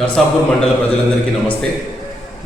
నర్సాపూర్ మండల ప్రజలందరికీ నమస్తే.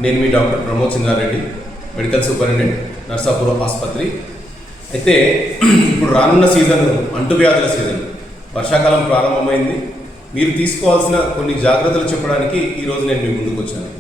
నేను మీ doctor Pramod Chandrareddy medical superintendent Narsapur ఆసుపత్రి. అయితే ఇప్పుడు రానున్న సీజన్ అంటువ్యాధుల సీజన్. వర్షాకాలం ప్రారంభమైంది. మీరు తీసుకోవాల్సిన కొన్ని జాగ్రత్తలు చెప్పడానికి ఈరోజు నేను మీ ముందుకు వచ్చాను.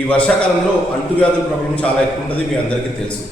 ఈ వర్షాకాలంలో అంటువ్యాధుల ప్రాబ్లం చాలా ఎక్కువ ఉంటుంది మీ అందరికీ తెలుసు.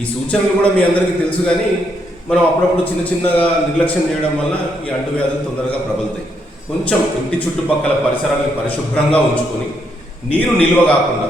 ఈ సూచనలు కూడా మీ అందరికీ తెలుసు కానీ మనం అప్పుడప్పుడు చిన్న చిన్నగా నిర్లక్ష్యం చేయడం వల్ల ఈ అంటువ్యాధులు తొందరగా ప్రబలుతాయి. కొంచెం ఇంటి చుట్టుపక్కల పరిసరాలను పరిశుభ్రంగా ఉంచుకొని నీరు నిల్వ కాకుండా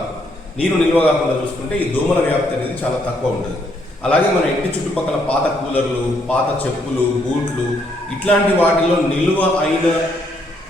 నీరు నిల్వ కాకుండా చూసుకుంటే ఈ దోమల వ్యాప్తి అనేది చాలా తక్కువ ఉంటుంది అలాగే మన ఇంటి చుట్టుపక్కల పాత కూలర్లు పాత చెప్పులు బూట్లు ఇట్లాంటి వాటిలో నిల్వ అయిన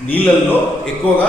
నీళ్ళల్లో ఎక్కువగా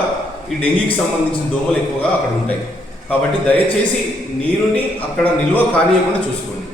ఈ డెంగీకి సంబంధించిన దోమలు ఎక్కువగా అక్కడ ఉంటాయి. కాబట్టి దయచేసి నీరుని అక్కడ నిల్వ కానియకుండా చూసుకోండి.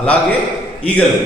అలాగే ఈగలు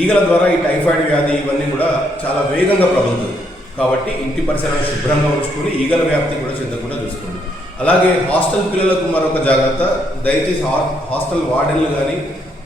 ఈగల ద్వారా ఈ టైఫాయిడ్ వ్యాధి ఇవన్నీ కూడా చాలా వేగంగా ప్రబలుతుంది. కాబట్టి ఇంటి పరిసరాలను శుభ్రంగా ఉంచుకొని ఈగల వ్యాప్తి కూడా చెందకుండా చూసుకోండి. అలాగే హాస్టల్ పిల్లలకు మరొక జాగ్రత్త దయచేసి హా- హాస్టల్ వార్డెన్లు కానీ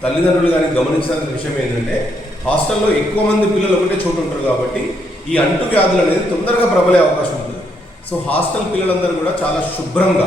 తల్లిదండ్రులు కానీ గమనించాల్సిన విషయం ఏంటంటే హాస్టల్లో ఎక్కువ మంది పిల్లలు ఒకటే చోటు ఉంటారు కాబట్టి ఈ అంటు వ్యాధులు అనేది తొందరగా ప్రబలే అవకాశం ఉంటుంది. సో హాస్టల్ పిల్లలందరూ కూడా చాలా శుభ్రంగా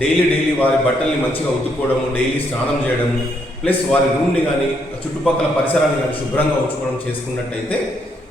డైలీ డైలీ వారి బట్టల్ని మంచిగా ఉతుక్కోవడము డైలీ స్నానం చేయడము ప్లస్ వారి రూమ్ని కానీ చుట్టుపక్కల పరిసరాన్ని కానీ శుభ్రంగా ఉంచుకోవడం చేసుకున్నట్టయితే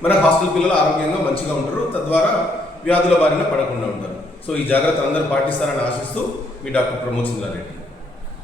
మన హాస్టల్ పిల్లలు ఆరోగ్యంగా మంచిగా ఉంటారు. తద్వారా వ్యాధుల బారిన పడకుండా ఉంటారు. సో ఈ జాగ్రత్త అందరూ పాటిస్తారని ఆశిస్తూ మీ డాక్టర్ ప్రమోద్ చంద్రారెడ్డి